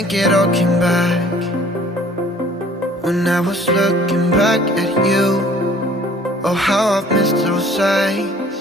Think it all came back. When I was looking back at you Oh, how I've missed those sights.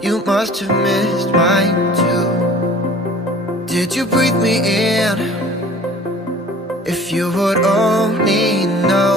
You must have missed mine too. Did you breathe me in? If you would only know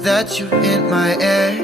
That you're in my air.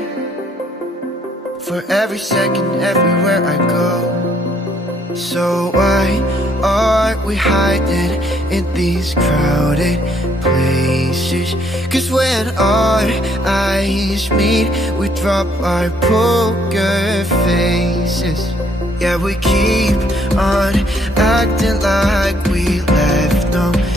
For every second, everywhere I go. So why are we hiding in these crowded places? Cause when our eyes meet, we drop our poker faces. Yeah, we keep on acting like we left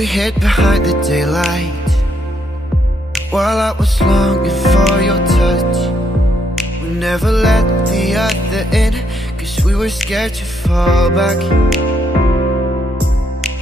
We hid behind the daylight. While I was longing for your touch. We never let the other in. Cause we were scared to fall back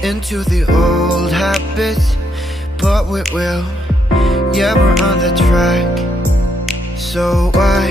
into the old habits. But we will. Yeah, we're on the track. So why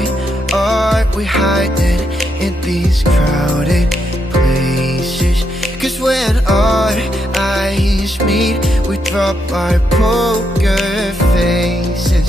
are we hiding in these crowded places? Cause when our eyes meet, we drop our poker faces.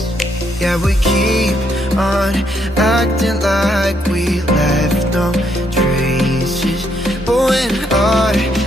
Yeah, we keep on acting like we left no traces. But when our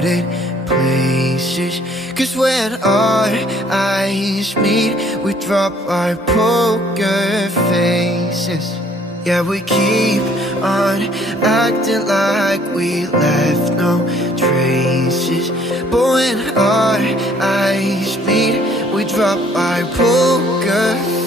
crowded places? Cause when our eyes meet, we drop our poker faces. Yeah, we keep on acting like we left no traces. But when our eyes meet, we drop our poker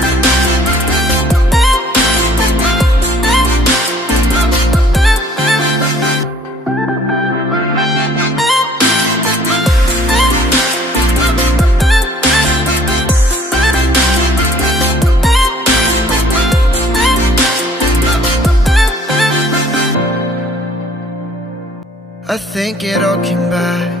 think it all came back.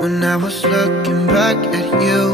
When I was looking back at you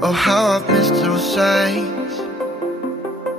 Oh, how I've missed those sights.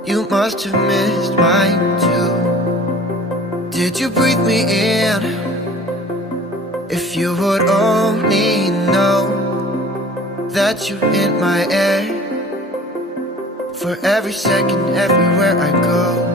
You must have missed mine too. Did you breathe me in? If you would only know That you're in my air. For every second, everywhere I go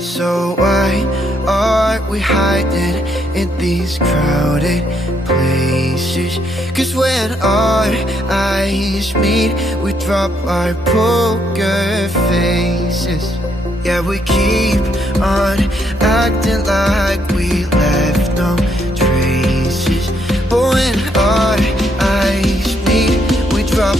so why are we hiding in these crowded places? Cause when our eyes meet, we drop our poker faces. Yeah, we keep on acting like we left no traces. But when our eyes meet, we drop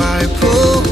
our poker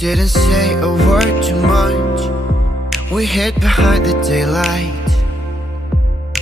didn't say a word too much. We hid behind the daylight.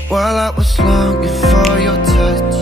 While I was longing for your touch.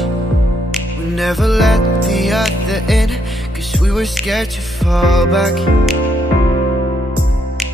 We never let the other in. Cause we were scared to fall back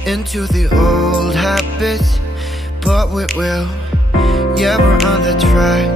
into the old habits. But we will. Yeah, we're on the track.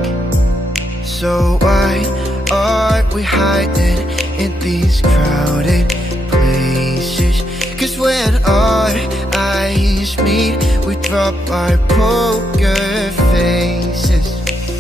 So why are we hiding in these crowded Cause when our eyes meet We drop our poker faces.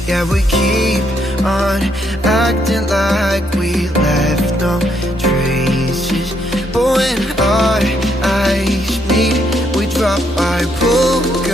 Yeah, we keep on acting like we left no traces. But when our eyes meet, we drop our poker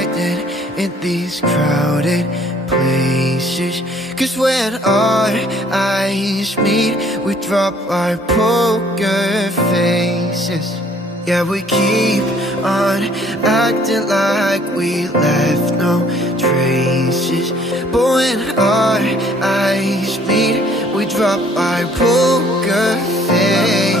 drop our poker faces. Yeah, we keep on acting like we left no traces. But when our eyes meet, we drop our poker face.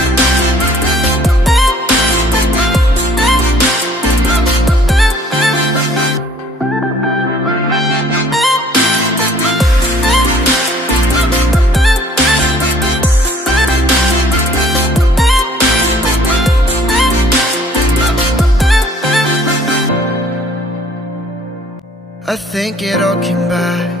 I think it all came back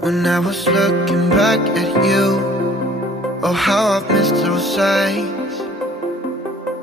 when I was looking back at you. Oh, how I've missed those sights.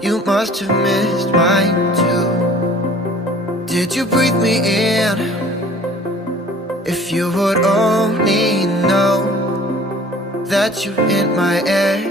You must have missed mine too. Did you breathe me in? If you would only know that you're in my air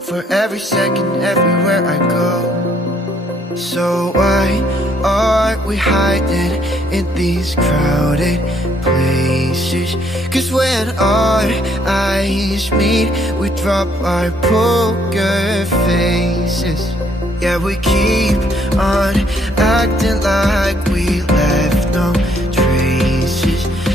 for every second, everywhere I go. So why are we hiding in these crowded places? Cause when our eyes meet, we drop our poker faces. Yeah, we keep on acting like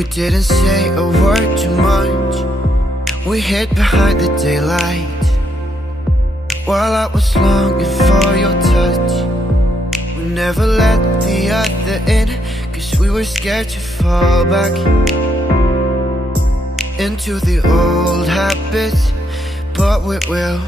We didn't say a word too much. We hid behind the daylight. While I was longing for your touch. We never let the other in. Cause we were scared to fall back into the old habits. But we will.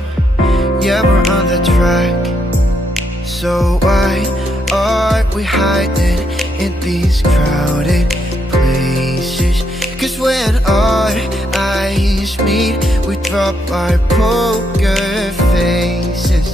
Yeah, we're on the track. So why are we hiding in these crowded places? Cause when our eyes meet, we drop our poker faces.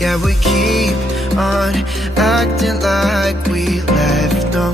Yeah, we keep on acting like we left no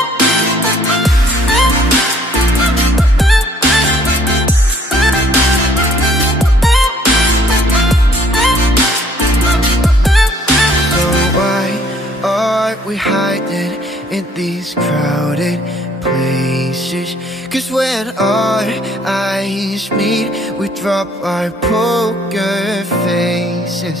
these crowded places? Cause when our eyes meet, we drop our poker faces.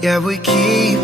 Yeah, we keep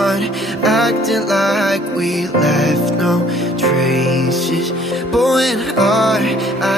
on acting like we left no traces. But when our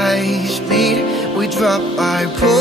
eyes meet, we drop our poker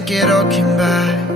think it all came back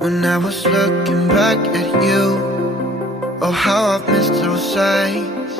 when I was looking back at you. Oh, how I've missed those sights.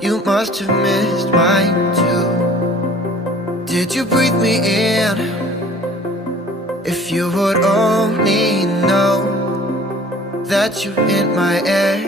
You must have missed mine too. Did you breathe me in? If you would only know that you're in my air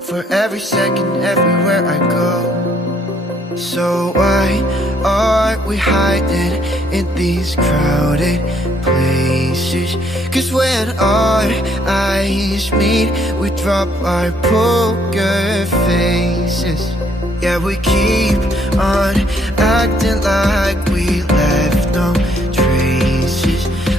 For every second, everywhere I go So why are we hiding in these crowded places? Cause when our eyes meet, we drop our poker faces Yeah, we keep on acting like we left no traces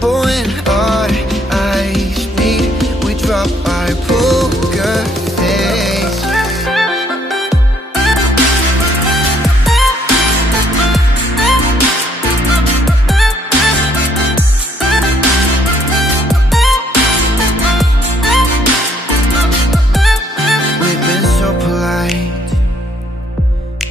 But when our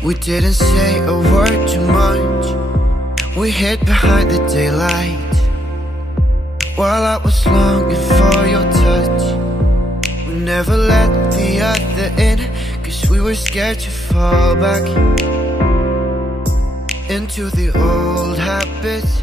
We didn't say a word too much. We hid behind the daylight. While I was longing for your touch. We never let the other in. Cause we were scared to fall back into the old habits.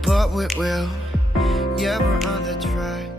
But we will. Yeah, we're on the track.